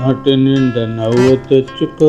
నాటి నిండా నవ్వు తెచ్చుకో.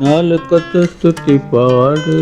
నాలుకతో స్థుతి పాడు.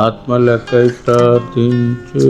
ఆత్మలకై ప్రార్థించు.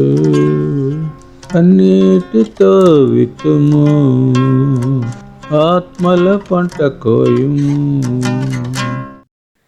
అన్నిటితో వితుము ఆత్మల పంట కోయుము.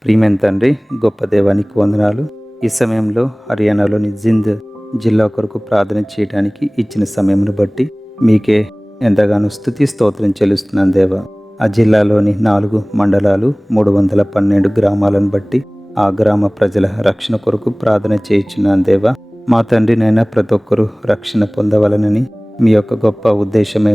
ప్రియమైన తండ్రి గొప్ప దేవానికి వందనాలు. ఈ సమయంలో హర్యానాలోని జింద్ జిల్లా కొరకు ప్రార్థన చేయడానికి ఇచ్చిన సమయంను బట్టి మీకే ఎంతగానో స్థుతి స్తోత్రం చెల్లిస్తున్నాను దేవా. ఆ జిల్లాలోని నాలుగు మండలాలు మూడు వందల పన్నెండు గ్రామాలను బట్టి ఆ గ్రామ ప్రజల రక్షణ కొరకు ప్రార్థన చేయించున్నాను దేవా. మా తండ్రినైనా ప్రతి ఒక్కరూ రక్షణ పొందవలనని మీ యొక్క గొప్ప ఉద్దేశమై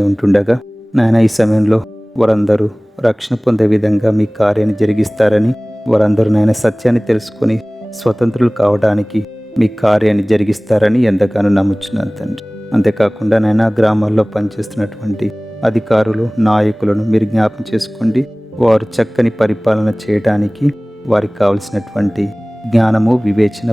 ఉంటుండగా నాయన ఈ సమయంలో వారందరూ రక్షణ పొందే విధంగా మీ కార్యాన్ని జరిగిస్తారని వారందరూ నాయన సత్యాన్ని తెలుసుకొని స్వతంత్రులు కావడానికి మీ కార్యాన్ని జరిగిస్తారని ఎంతగానో నమ్ముచున్నాను తండ్రి. అంతేకాకుండా నైనా గ్రామాల్లో పనిచేస్తున్నటువంటి అధికారులు నాయకులను మీరు జ్ఞాపం చేసుకోండి. వారు చక్కని పరిపాలన చేయడానికి వారికి కావలసినటువంటి జ్ఞానము వివేచన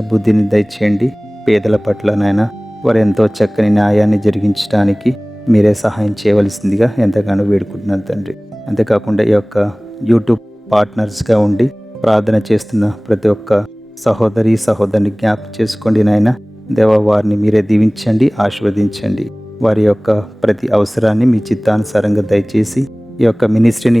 బుద్ధిని దయచేయండి. పేదల పట్ల వారు ఎంతో చక్కని న్యాయాన్ని జరిగించడానికి మీరే సహాయం చేయవలసిందిగా ఎంతగానో వేడుకుంటున్నాను తండ్రి. అంతేకాకుండా ఈ యొక్క యూట్యూబ్ పార్ట్నర్స్గా ఉండి ప్రార్థన చేస్తున్న ప్రతి ఒక్క సహోదరి సహోదరిని జ్ఞాపం చేసుకోండి నాయన దేవ వారిని మీరే దీవించండి ఆశీర్వదించండి. వారి యొక్క ప్రతి అవసరాన్ని మీ చిత్తానుసారంగా దయచేసి ఈ యొక్క మినిస్ట్రీని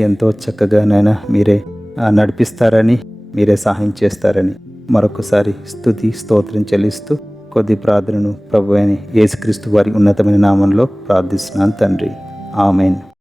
ఎంతో చక్కగా నాయన మీరే నడిపిస్తారని మీరే సహాయం చేస్తారని మరొకసారి స్తుతి స్తోత్రం చెల్లిస్తూ కొద్ది ప్రార్థనను ప్రభు అయిన యేసుక్రీస్తు వారి ఉన్నతమైన నామంలో ప్రార్థిస్తున్నాను తండ్రి. ఆమెన్.